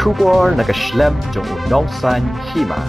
Trubor nagaslem jong unong hima.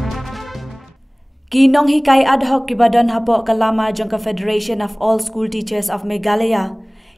Kinong hikai ad hoc kibadan hapo kalama jong ka Federation of All School Teachers of Meghalaya.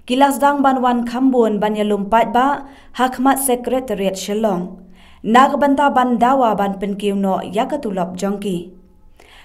Kilas dang banwan kambun banya lumpat ba hakmat sekretariat Shillong. Nagbanta bandawa ban penkiw no yakatulop jongki.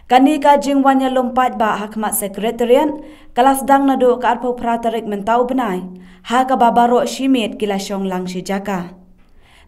Kani ka jing lumpat ba hakmat sekretariat kalas dang nado ka arpo pratarik mentau benai. Ha ka babaro shimit kila syong lang si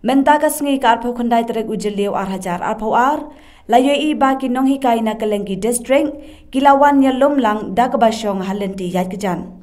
jaka. Menta ka sngi ka arpo kundai terik ujiliw arhajar arpo ar layo i ba kinong hikai na kalengki district kilawan ya lumlang dagbasyong halenti yat kejan.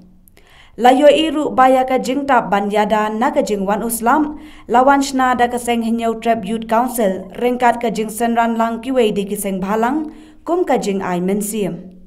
Layo i ru baya ka jingtap ban yada na ka jingwan uslam lawan shna da ka seng hinyau trap youth council ringkat ka jing senran lang kiwe di kiseng balang kum ka jing ai mensiam.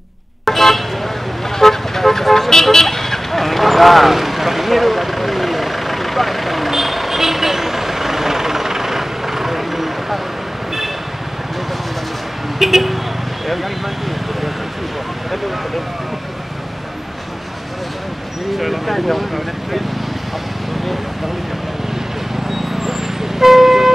Ikaw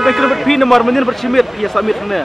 ba kira pi nomor menin bersimit ya samit ne.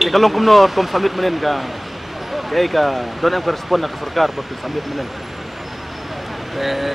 Ya kalau kumno kom samit menin ka. Kaya ka don am respond na ka sarkar ber samit menin. Eh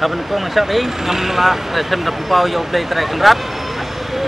apa ni kong syak ni ngam la tem da pau yo play try kenrat.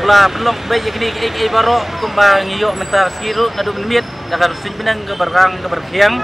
Pula pelong be ye kini ek ek baro kumba ngiyo mentar siru nadu menit da kan sin benang ke berang ke berkiang.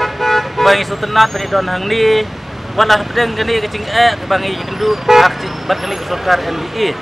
Bang isu tenat ni don hang ni wala pedeng kini kecing e ke bangi kendu ak bat kini sarkar NDE.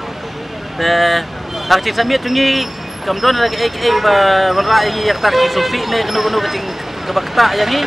Eh hak cik samit tungi kam don lagi ek ek ba wala ye yak tar ki sufi ne kenu kenu kecing ke bakta yang ni.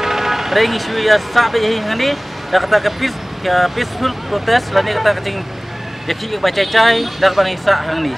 Rengi shu ya sa be hang ni dah kata ke peace ke peaceful protest lah ni kata kecing ya ki baca cai dah bang isa hang ni.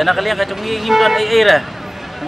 Dan nak kalian kacung ngim don ai ai dah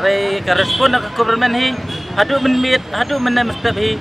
rai ka respon nak government hi hadu men mit hadu men nem step hi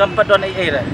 kampat don ai ai dah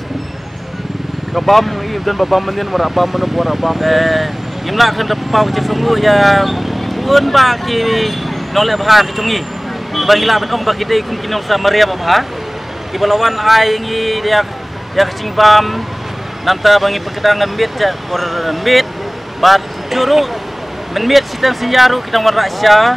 Ka bam i don babam menin mara bam menem wara bam. eh imla kan pau ke sunggu ya un ba ki nolak bah ke cungi bang ila ben ong ba ki dei kum kinong sa maria balawan ai ngi dia ya kecing bam. Namta bangi pekedangan mit ja kor mit. Bat curu men mit sitang sinyaru kita warna sya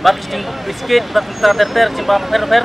bat kecing biskuit bat kita terter cing bam ter ter.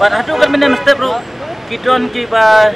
Bat adu kan menem step ru kidon ki ba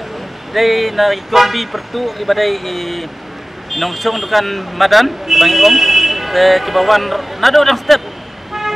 dai na ikon bi pertu ki badai nong song dukan madan bangi om. Te ki bawan nado dang step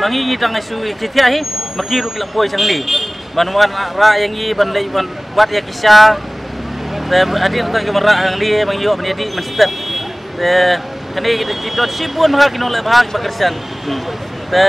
bangi ni dang isu citia hi makiru kila poi sang ni banwan ra yang i ban lei ban buat ya kisah te adik tak kemara hang ni bang yo menjadi menstep te kini kita kita sibun ha kino le bahag bakersan te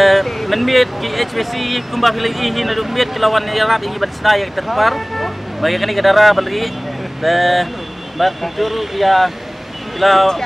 menmiet ki HPC kumba pilih ini nadu miet kelawan ya rap ini ban senai yang terpar. Bagi kini kedara beli te bak kuncuru ya kila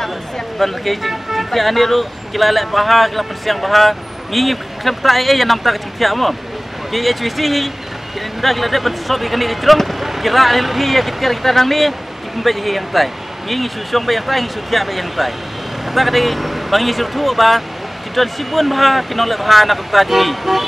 ban ke cingkia ani ru kila le baha kila persiang baha ngi kem tak ai yang namta cingkia mo ki HPC hi kita kila dapat sobi kini kecrong kira lalu hi ya kita kita nang ni kumbe hi yang tai ngi su syong ba yang tai ngi su ba yang tai kata kadi bang ngi su ba kita sibun ba kino le ba nak ta ji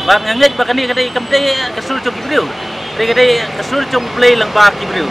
ba ngej ba kani kadi kam dei kesul cung kibriu dei kadi kesul cung play lang ba kibriu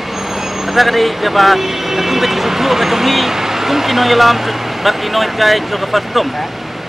kata kadi ke ba kum ke su tu ka ni kum kino yalam ba kino kai jo ka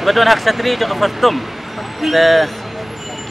don hak satri jo ka fastum de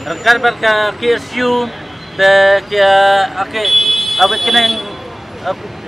Rengkar berka KSU de kia ake awet kena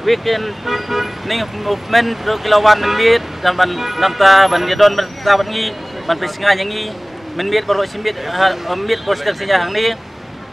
weekend ning movement do kilawan menbit dan ban namta ban yadon ban tawan ngi ban pesinga ngi. Menbit baru simbit menbit bos sedang sinya hang ni.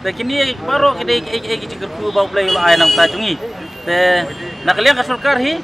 Te kini baru ek ek cikir ku bau play lo ayang ta chungi te nak liang ka sarkar hi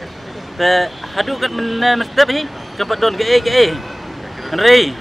te hadu kat men mestep hi kepat don ge ge rei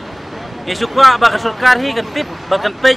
Isu kuat baka sarkar hi kan tip bakan pej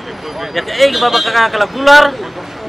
ya ke ek baba ka kala gular.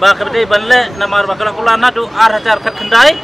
Ba ka dei ban le namar ba kala kula nadu ar hajar kat kendai.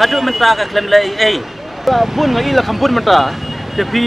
Hadu menta ka klem le ei Bun ngai ila kampun mata. Tapi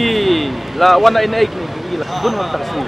la wana in ek ni ila bun man tak si.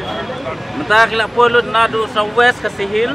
menta kila polut nadu sa west ka sihil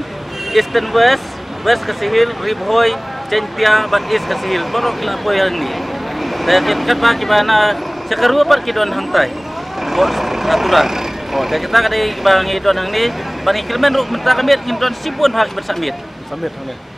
eastern west west ka sihil ribhoy centia ban east ka sihil. Baro kila poy ni. Ket kat ba ki bana sakaru par ki don hangtai bos aturan. Oh, Kaya kita kadai bang i don hang ni. Bang i kirmen ru mentah kamit ngin don sipun bhag bersabit. samit. Hang